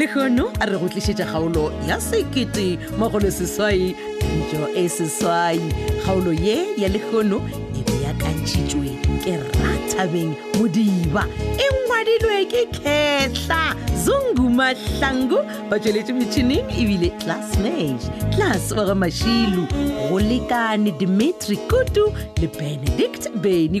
lehono a re go tlišetša kgaolo ya sekete mogolo seswai dijo e seswai kgaolo ye ya lehono e beakantšhitšwe ke rathabeng modiba e ngwadilwe ke khetla zungu mahlangu ba tšweletše metšhineng ebile class nage class wa ga mašilu go lekane dimitri kutu le benedict beny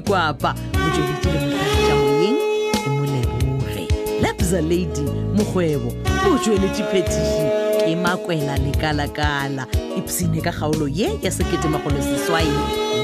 kwapa o tšweletše le mokgatša moyeng ke moleboge lapza lady mokgwebo o tšweletše phetiši ke makwela lekalakala ipsene ka kgaolo ye ya sekete magolo seswai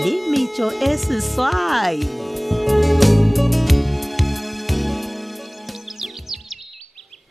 le metšo e seswai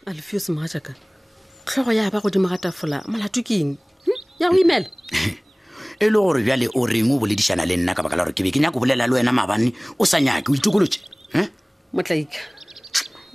alfios mogatšaka tlhogo ya ba godimo ga tafola molato ke eng Hm? ya go imela e le gore bjale o reng o boledišana le nna ka baka la gore ke be ke nyako bolela le wena maabane o sa nyake o itokolotše Hm? motlaika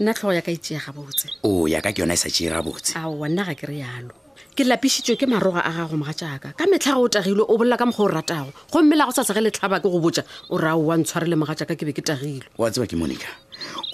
nna tlhogo ya ka e tšea gabotse o ya ka ke yona e sa tšee gabotse aowa nna ga ke re yalo ke lapišitšwe ke maroga a gago moga jaaka ka metlha ga o tagilwe o bolela ka mokgwa o ratago gomme la go sa sege letlhaba ke go botsa o ra oa ntshwarele moga jaaka ke be ke tagilwe wa tseba ke monica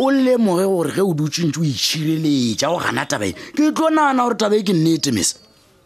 o lemoge gore ge o dutse ntse o itšhireletša go gana tabae ke tlo nagana gore tabae ke nnete mese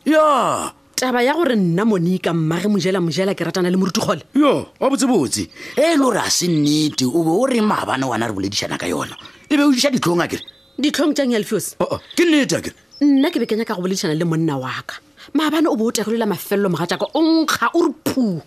ya taba ya gore nna monica mmage mojela mojela ke ratana le moruti kgole yo wa botsebotse e le gore a se nnete o be o re maabane wana re boledišana ka yona e be o diša ditlhong a kere ditlhong tša ngalfios Oh, oh, ke nnete a ke nna ke be ke nyaka go boledišana le monna waka maabane o bo o tegolela mafelelo moga jaaka o nkga o re phuu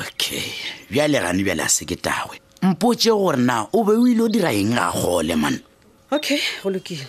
okay bjale gane bjale a se ke tagwe mpotse gore na o be o ile o dira eng a gole man okay go lokile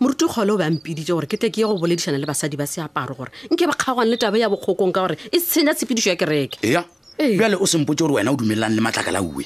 moruti kgole o be a mpiditse gore ke tle ke ye go boledišana le basadi ba seaparo gore nke ba kgaogane le taba ya bokgokong ka gore e tshenya tshepedišo ya kereke eya bjale o sempotse gore wena o dumelelang le matlakala uwe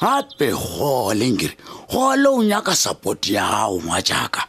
gape goleng kere gole o nyaka support ya gago ngwa jaaka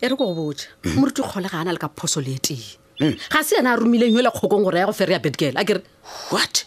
e re ko go botsa mm. moruti kgole ga a na le ka phoso le tee mm. ga se yena a romileng yola kgokong gore ya go fere ya betgirl a kere what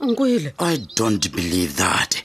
nkoele i don't believe that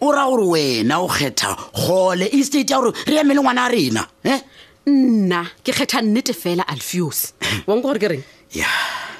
o ra gore wena o kgetha gole e state ya gore re emele ngwana a rena eh? nna ke kgetha nnete fela alfios wanko gore ke reng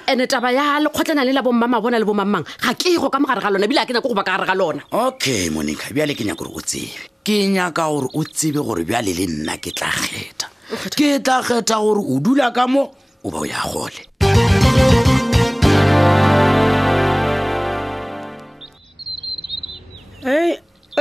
ene taba ya lekgotlana le la bommama bona le bomammang ga ke go ka mogare ga lona ebile a ke nyako go ba ka gare ga lona okay monica bjale ke nyako gore o tsebe ke nyaka gore o tsebe gore bjale le nna ke tla kgetha ke tla kgetha gore o dula ka mo o ba o ya gole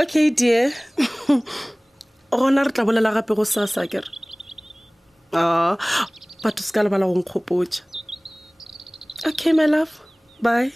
okay dear gona re tla bolela gape go sasa kere a batho se ka lebala go nkgopotša okay my love bye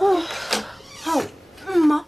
oh, oh, mma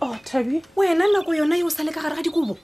o oh, thabi wena nako yona yo o sa le ka gare ga dikobo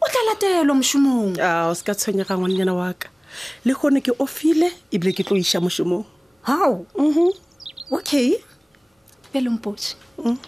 o tla latelwa mošomong a o se ka tshwenyega ngwannyana wa ka le kgone ke ofile ebile ke tlo iša mošomong gao mm-hmm. okay bjale mpotse mm.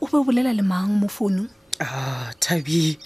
o be o bolela le mang mo founong ah, tabi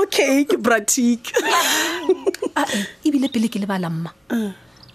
okay ke bratic ah, eh, ebile pele ke lebala mma mm.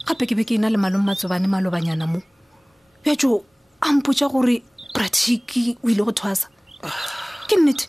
gape ke be ke e na le malong matsobane malobanyana mo bjatso a mpotsa gore bratic o ile go thwasa ke nnete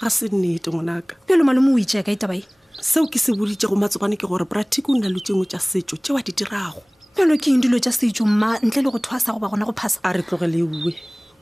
ga se nnete ngwanaka pelo malome o itšea ka itabae seo ke se boditšego matsogwane ke gore bratic o nna lo tšengwe tša setšo tšeo a di dirago pelo ke eng dilo tša setšo mma ntle le go thwasa goba gona go phasa a re tlogele eue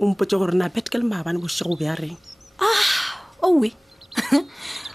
o mpotse gore na betke le maabane bošego o be a reng ah, owe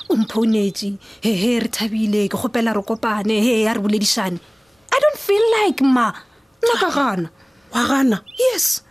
o mphounetse hehe re thabile ke kgopela re kopane he ya re boledišane i don't feel like ma nna ga gana wa gana yes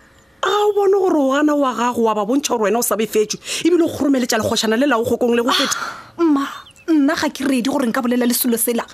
a o bone gore o gana wa gago wa ba bontšha gore wena o sa befetswe ebile o kgoromeletša lekgošana le lago kgokong le go feta ah, mma nna ga ke redi gore nka bolela le selo sela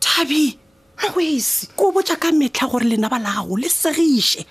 thabi makwesi ko botša ka metlha gore lenaba la gago le segiše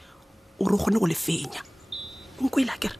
gore o kgone go le fenya nkwela kere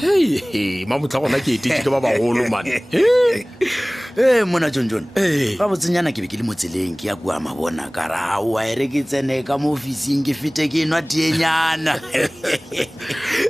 hei mamotla gona ke etetse ke ba bagolo mane ee eh, mona john john ee. ga botsenyana ke be ke le mo tseleng ke ya kua mabona ka ra aowa ere ke tsene ka mo officing ke fete ke nwa tienyana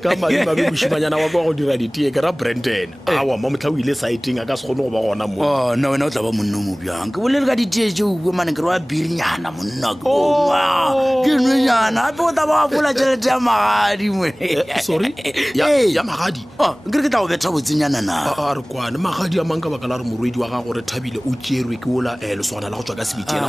ka madimabe mošimanyana wa kwa go dira ditee ke ra branden awa ma motlha o ile saeteng a ka se kgone go ba gona mo oh, nna wena o tla ba monna o mobjang ke bolele ka ditee tse uwe mane ke re wa birinyana monna ke oh. ke nwenyana gape o taba wa fola tšhelete ya magadi mwe eh, eh, sorry ya magadi oh, ke re ke tla go betha botsenyana na a ah, ah, re kwane magadi a mang ka baka la re morwedi wa gago re thabile o tšerwe ke ola um eh, leswana la go tswa ka sebitiela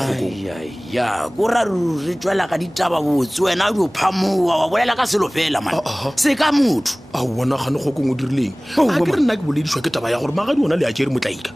gokongya ko ra re tswela ka ditaba botse wena o di o phamowa wa bolela ka selo fela mane se ka motho a bona gane go kong o dirileng a ke re nna ke boledišwa ke taba ya gore magadi ona le a tšere motlaika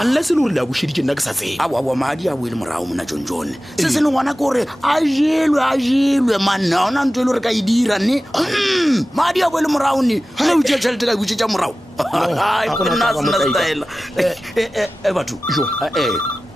unless le gore le a bošeditše nna ke sa tseba aoaoa magadi a boele morago mona john john se se leng gona ke gore a jelwe a jelwe manne a ona ntho e le gore ka e dira nne mm, magadi a boele morago ne ga ne utšea tšhelete ka e utšetša morago nna sena style eh, eh, eh, batho jo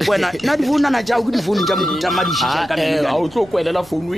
wena na difounana jago ke difounu ja mokuta madišitšagape founu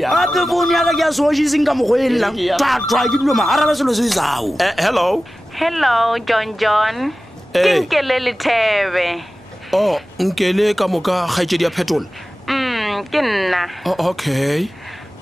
yaka ke a seošiseng ka mokgo e lelang twatlwa ke dilo magaraba selo se sao eh, hello hello john john eh. ke nkele lethebe o oh, nkele ka moka kgaetsedi ya phetola mm, ke nna oh, okay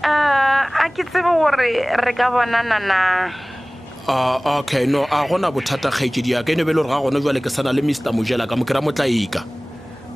eh, a ke tsebe gore re ka bonanana Uh, okay no a gona bothata kgaetšedi yaka e ne be le gore ga gone jale ke sana le mr mojela ka mokera motlaika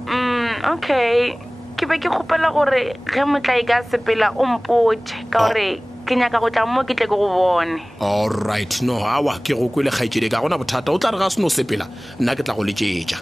mm, okay ke be ke kgopela gore ge motlaika a sepela o mpotše ka gore oh. ke nyaka go tla mo ke tle ke go bone allright no awa ke go kwele kgaetšedi ka gona bothata o tla re ga seno sepela nna ke tla go letšetša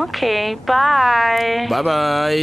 okay bye bye bye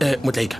um eh, motlaika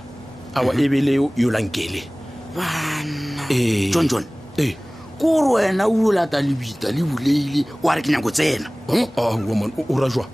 awa e be le yolankele banna Ee. john john ee ko re wena o lata lebita le buleile wa re ke nyako tsena Eh? aowa man o- o ra jwa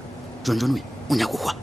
john john we o nyako gwa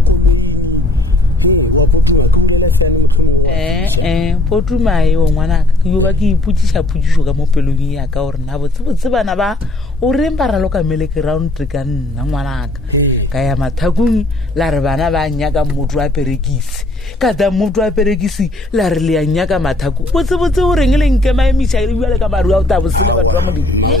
ee potumae o ngwanaka ke yoba ke ipotsiša photsišo ka mo pelong e yaka gore na botsebotse bana ba o reng ba raloka mele ground ka nna nna ngwanaka ee. ka ya mathakong la re bana ba nyaka motho wa perekisi ka da motho wa perekisi la re le ya nyaka mathako botsebotse o reng e leng ke maemiša e bjale ka maru a o ta bosele batho ba modimo ee,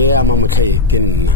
ee, ama motlha e ke nna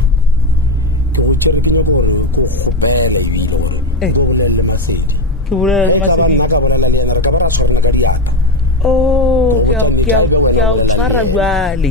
ke go tsere ke nyako gore ko kgopele ebile gore ee. ke bolelele masedi ke bolelele masedi ka bolela le yena re ka ba ra tshwarana ka diata o oh, ke a o tshwara jale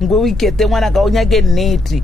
nkwe o ikete ngwana ka o nyake nnete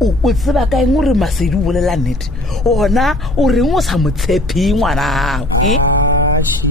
o o tseba ka eng o re masedi o bolela nnete ona o reng o sa mo tshephe ngwana gago eh? Ashi,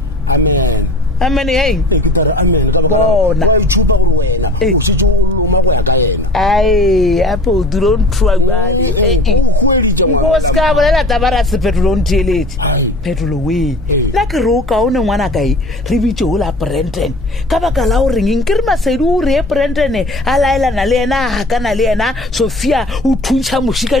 amen amen eng Eh, ke tare amen ka baka la- Bona. wa itshupa gore wena Eh. o setse o loma go ya ka yena ae ape o dule o nthoa jale Eh, eh. o hueditše nko o se ka bolela tabara sephetolo o ntheeletse Ai. phetolo wee nna ke re o kaone ngwana kae re bitse o la branden ka baka la o rengeng ke re masedi o reye brandene a laelana le ena a hakana le ena sophia o thuntšha moši ka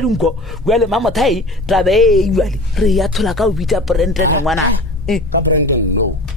dinko bjale mamothae taba ee jale re ya thola ka o bitsa brandene ngwanaka eh.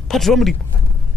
phetolo modimo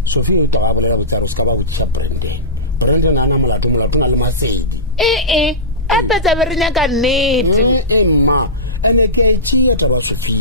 sophia o tloga a bolela botsaro se ka ba botsisa branden branden a na molato molato na le masedi ee eh, eh. a petsa be re nyaka nnete mma ane ke a e tšea taba sophia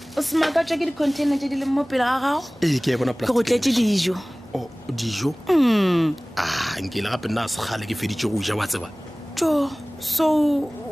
o se makatswa ke di-container tse di leng mo pele ga gago ee ke ya bona ke go tletse dijo o dijo a mm. ah, nkele gape nna a sekgale ke feditse go ja wa tseba jo so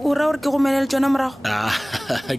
o ra gore ke gomelele tsona morago ah,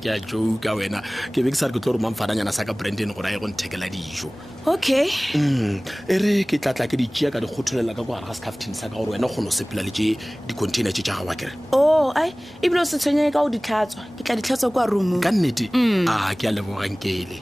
ke a jo ka wena ke be ke sa re ke tlo romang fananyana sa ka branden gore a ye go nthekela dijo okay mm, e re ke tlatla ke ditšea ka dikgotholela ka ko gare ga scaftin sa ka gore wena o kgone go sepela le tse di-container tse tša gago wa kere o oh, ai ebile o se tshwenyege ka go di tlhatswa ke tla di tlhatswa kwa roomong ka nnete mm. a ke a lebogankele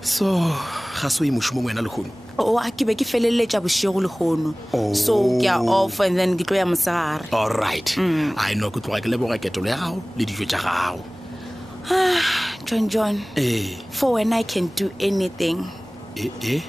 so ga se o ye mošomong wena lekgono o a ke be ke feleletša bošego lekgono oh. so ke a off and then ke tlo ya mosegare all right mm. a no ke tloga ke leboga ketolo ya gago le dijo tša gago ah, john john ee for wena i can do anything e e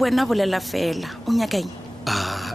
wena bolela fela o nyakang ah,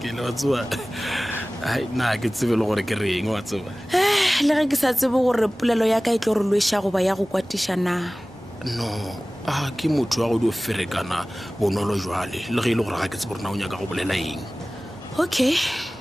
ke le wa tsewa na ke tsebe le gore ke reng wa tseba eh, le ge ke sa tsebe gore polelo ya ka e tlo re lweša goba ya go kwatiša na no a ke motho wa go di o ferekana bonolo jwale le ge e le gore ga ke tsebo rena o nyaka go bolela eng okay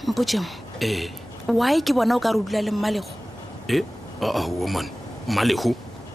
mpotseng ee why ke bona o ka re o dula le mmalego e aa woman mmalego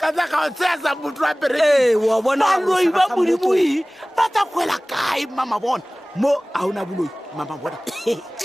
ka tsa ga tse sa motho a perebaloi ba modimoi ba tla kgwela kae mama bona mo a ona boloi mama bona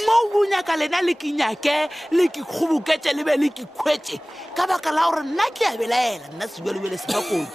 mo bonya ka lena le ke nyake le ke kgoboketse le be le ke kgwetse ka baka la gore nna ke a belaela nna sebelobele se bakong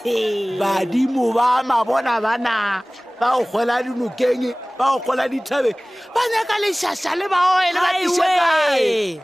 badimo ba mabona bana ba go kgwela dinokeng ba go kgwela dithabeng ba nyaka lešaša le baoele ba tišekae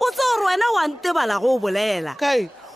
o tse gore wena wa ntebala go o bolela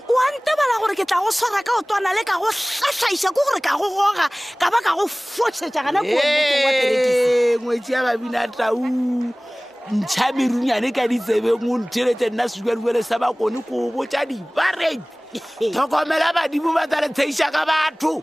wa ntebala gore ke tla go swara ka otwana le ka go hlatlhaiša ko gore ka go goga ka ba ka go fošetša gana kongwetsi ya babina tau ntšha merunyane ka ditsebeng o ntheletše nna seduaduele sa bakone ko botša dibareng tlhokomela badimo ba tsa letshaiša ka batho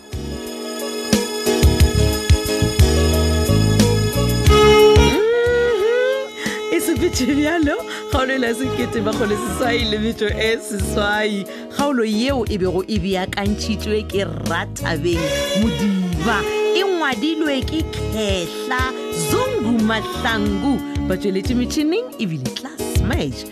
e sepetše bjalo kgaolo e la sekete makgolo seswai le metšo e seswai kgaolo yeo e bego e beakantšhitšwe ke ratabeng modiba e ngwadilwe ke kgehla zungu mahlangu ba tšweletše metšhineng ebile class mage